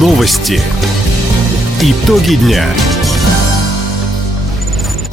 Новости. Итоги дня.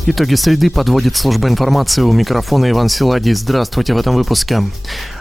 Итоги среды подводит служба информации. У микрофона Иван Силадий. Здравствуйте в этом выпуске.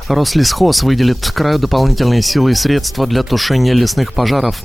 Рослесхоз выделит краю дополнительные силы и средства для тушения лесных пожаров.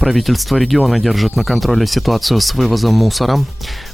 Правительство региона держит на контроле ситуацию с вывозом мусора.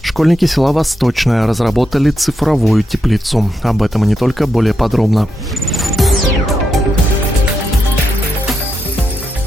Школьники села Восточная разработали цифровую теплицу. Об этом и не только, более подробно.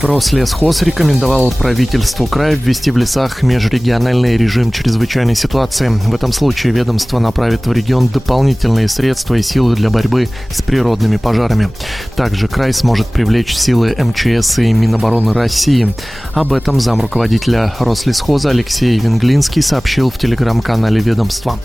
Рослесхоз рекомендовал правительству края ввести в лесах межрегиональный режим чрезвычайной ситуации. В этом случае ведомство направит в регион дополнительные средства и силы для борьбы с природными пожарами. Также край сможет привлечь силы МЧС и Минобороны России. Об этом зам руководителя Рослесхоза Алексей Венглинский сообщил в телеграм-канале ведомства.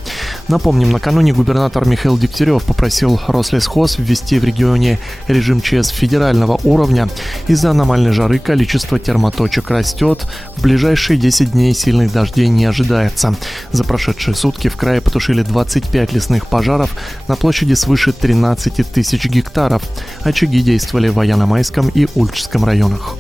Напомним, накануне губернатор Михаил Дегтярев попросил Рослесхоз ввести в регионе режим ЧС федерального уровня из-за аномальной жары количество термоточек растет. В ближайшие 10 дней сильных дождей не ожидается. За прошедшие сутки в крае потушили 25 лесных пожаров на площади свыше 13 тысяч гектаров. Очаги действовали в Аяно-Майском и Ульчском районах.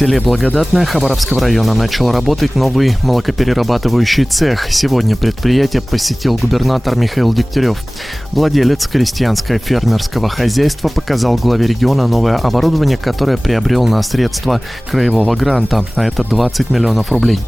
Селе Благодатное Хабаровского района начал работать новый молокоперерабатывающий цех. Сегодня предприятие посетил губернатор Михаил Дегтярев. Владелец крестьянско-фермерского хозяйства показал главе региона новое оборудование, которое приобрел на средства краевого гранта, а это 20 миллионов рублей.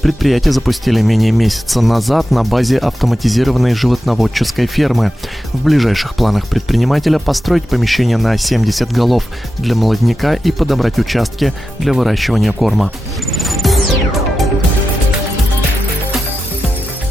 Предприятие запустили менее месяца назад на базе автоматизированной животноводческой фермы. В ближайших планах предпринимателя построить помещение на 70 голов для молодняка и подобрать участки для выращивания корма.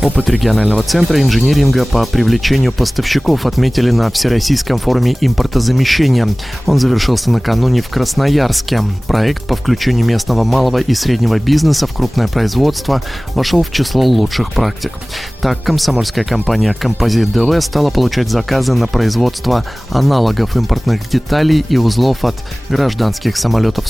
Опыт регионального центра инжиниринга по привлечению поставщиков отметили на Всероссийском форуме импортозамещения. Он завершился накануне в Красноярске. Проект по включению местного малого и среднего бизнеса в крупное производство вошел в число лучших практик. Так, комсомольская компания «Композит ДВ» стала получать заказы на производство аналогов импортных деталей и узлов от гражданских самолетов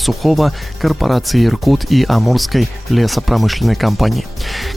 Сухого, корпорации «Иркут» и Амурской лесопромышленной компании.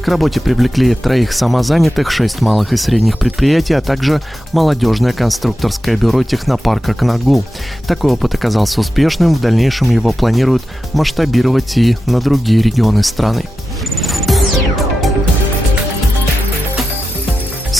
К работе привлекли троих своих самозанятых, 6 малых и средних предприятий, а также молодежное конструкторское бюро технопарка «Кнагу». Такой опыт оказался успешным, в дальнейшем его планируют масштабировать и на другие регионы страны.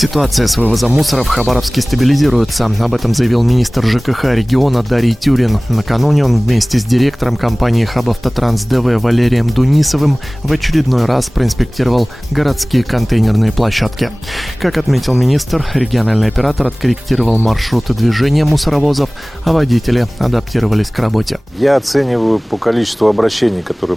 Ситуация с вывозом мусора в Хабаровске стабилизируется. Об этом заявил министр ЖКХ региона Дарий Тюрин. Накануне он вместе с директором компании Хабавтотранс ДВ Валерием Дунисовым в очередной раз проинспектировал городские контейнерные площадки. Как отметил министр, региональный оператор откорректировал маршруты движения мусоровозов, а водители адаптировались к работе. Я оцениваю по количеству обращений, которые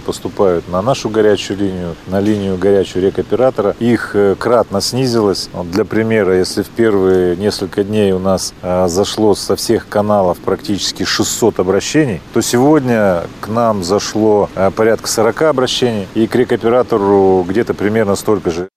поступают на нашу горячую линию, на линию горячую рекоператора. Их э, кратно снизилось. Для примера, если в первые несколько дней у нас а, зашло со всех каналов практически 600 обращений, то сегодня к нам зашло а, порядка 40 обращений и к рекоператору где-то примерно столько же.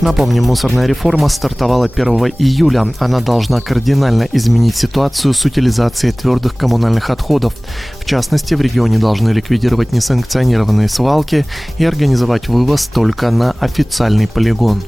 Напомним, мусорная реформа стартовала 1 июля. Она должна кардинально изменить ситуацию с утилизацией твердых коммунальных отходов. В частности, в регионе должны ликвидировать несанкционированные свалки и организовать вывоз только на официальный полигон.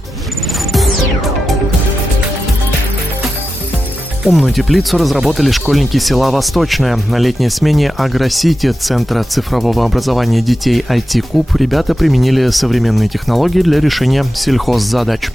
Умную теплицу разработали школьники села Восточное. На летней смене Агросити, Центра цифрового образования детей IT-Куб, ребята применили современные технологии для решения сельхоззадач.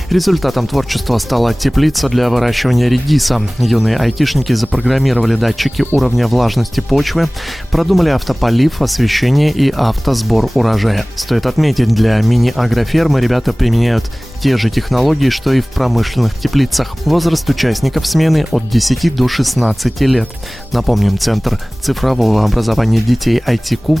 Результатом творчества стала теплица для выращивания редиса. Юные айтишники запрограммировали датчики уровня влажности почвы, продумали автополив, освещение и автосбор урожая. Стоит отметить, для мини-агрофермы ребята применяют те же технологии, что и в промышленных теплицах. Возраст участников смены от 10 до 16 лет. Напомним, Центр цифрового образования детей IT-Куб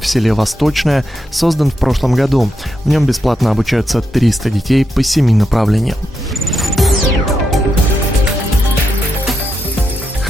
в селе Восточное создан в прошлом году. В нем бесплатно обучаются 300 детей по 7 направлениям.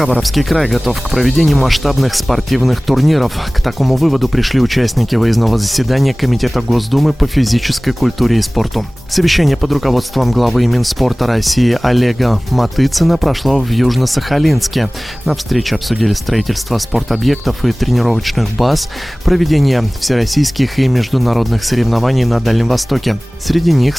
Хабаровский край готов к проведению масштабных спортивных турниров. К такому выводу пришли участники выездного заседания Комитета Госдумы по физической культуре и спорту. Совещание под руководством главы Минспорта России Олега Матыцина прошло в Южно-Сахалинске. На встрече обсудили строительство спортобъектов и тренировочных баз, проведение всероссийских и международных соревнований на Дальнем Востоке. Среди них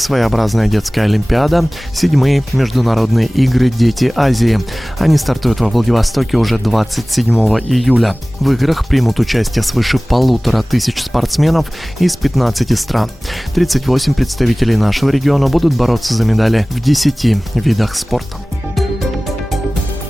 своеобразная детская олимпиада, седьмые международные игры «Дети Азии». Они стартуют во Владивостоке Владивостоке уже 27 июля. В играх примут участие свыше полутора тысяч спортсменов из 15 стран. 38 представителей нашего региона будут бороться за медали в 10 видах спорта.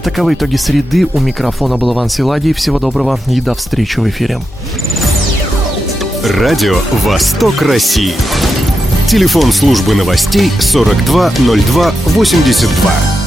Таковы итоги среды. У микрофона был Иван Силадий. Всего доброго и до встречи в эфире. Радио «Восток России». Телефон службы новостей 420282.